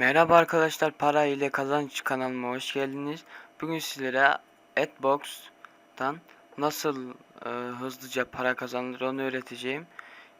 Merhaba arkadaşlar, para ile kazanç kanalıma hoş geldiniz. Bugün sizlere Adbox'tan nasıl e, hızlıca para kazanılır onu öğreteceğim.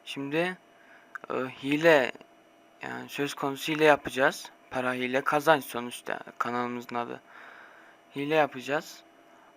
Şimdi e, hile yani söz konusu hile yapacağız. Para hile kazanç sonuçta kanalımızın adı. Hile yapacağız.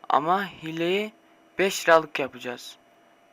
Ama hileyi 5 liralık yapacağız.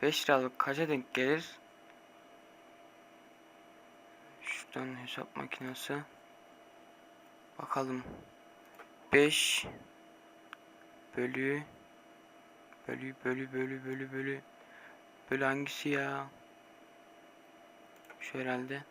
5 liralık kaça denk gelir? Şuradan hesap makinesi. Bakalım. 5 bölü bölü bölü bölü bölü bölü bölü hangisi ya? Şu herhalde.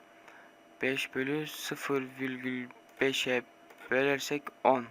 5 bölü 0,5'e bölersek 10.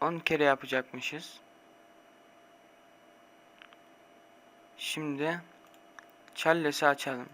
10 kere yapacakmışız. Şimdi Charles'i açalım.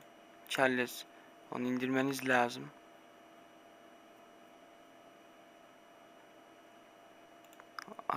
Charles onu indirmeniz lazım.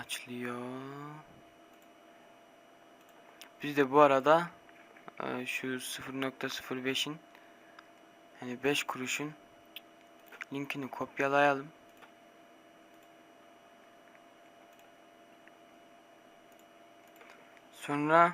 Açılıyor. Biz de bu arada e, şu 0.05'in yani 5 kuruşun linkini kopyalayalım. Sonra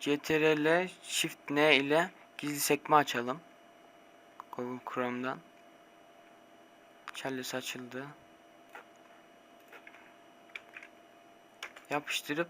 CTRL Shift N ile gizli sekme açalım. Google Chrome'dan. Charles açıldı. Yapıştırıp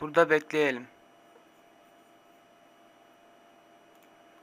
burada bekleyelim.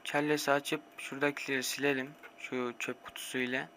Kellesi açıp şuradakileri silelim. Şu çöp kutusu ile.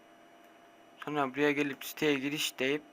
Sonra buraya gelip siteye giriş deyip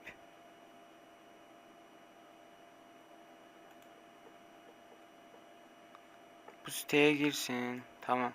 bu siteye girsin. Tamam.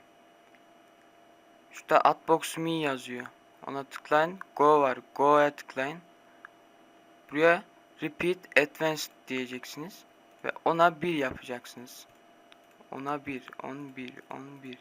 Şurada Atbox Me yazıyor. Ona tıklayın. Go var. Go'ya tıklayın. Buraya repeat advanced diyeceksiniz. Ve ona 1 yapacaksınız. Ona 1, 11, 11.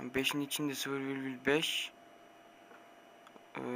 Yani 5'in içinde 0,5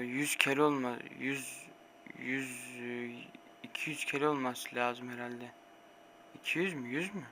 100 kere olmaz. 100 100 200 kere olması lazım herhalde. 200 mü? 100 mü?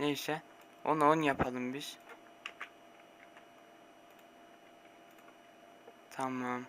Neyse. Onu 10 yapalım biz. Tamam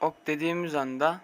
ok dediğimiz anda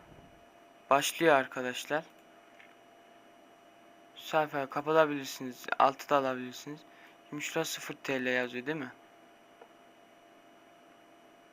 başlıyor arkadaşlar. Sayfayı kapatabilirsiniz. Altı da alabilirsiniz. Şimdi şurada 0 TL yazıyor değil mi?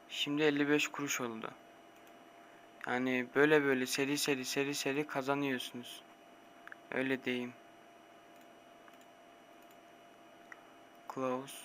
Şimdi 55 kuruş oldu. Yani böyle böyle seri seri seri seri kazanıyorsunuz. Öyle diyeyim. Close.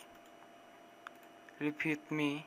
Repeat me.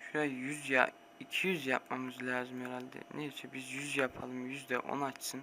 Şuraya 100 ya 200 yapmamız lazım herhalde. Neyse biz 100 yapalım. 100 de 10 açsın.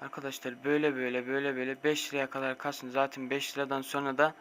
Arkadaşlar böyle böyle böyle böyle 5 liraya kadar kalsın. Zaten 5 liradan sonra da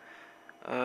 e,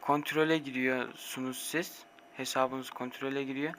kontrole giriyorsunuz siz. Hesabınız kontrole giriyor.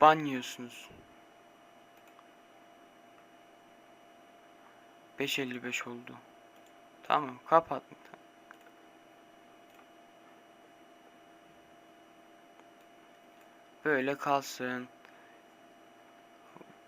Banlıyorsunuz. 5.55 oldu. Tamam kapat. Böyle kalsın.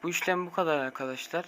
Bu işlem bu kadar arkadaşlar.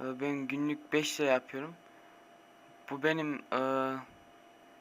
Ee, ben günlük 5 lira yapıyorum. Bu benim e,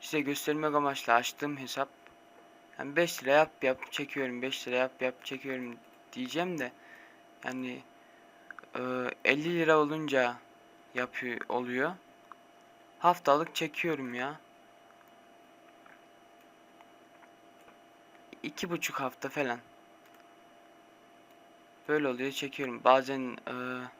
size göstermek amaçlı açtığım hesap. Yani 5 lira yap yap çekiyorum. 5 lira yap yap çekiyorum diyeceğim de. Yani e, 50 lira olunca yapıyor oluyor. Haftalık çekiyorum ya. İki buçuk hafta falan. Böyle oluyor çekiyorum. Bazen e,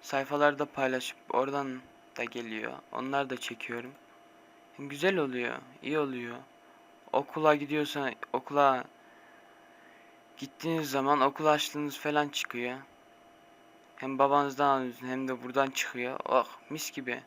sayfalarda paylaşıp oradan da geliyor. Onlar da çekiyorum. Güzel oluyor. iyi oluyor. Okula gidiyorsa okula gittiğiniz zaman okul açlığınız falan çıkıyor. Hem babanızdan alıyorsun hem de buradan çıkıyor. Oh mis gibi.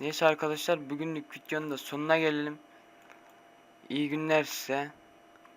Neyse arkadaşlar bugünlük videonun da sonuna gelelim. İyi günler size.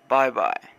Bay bay.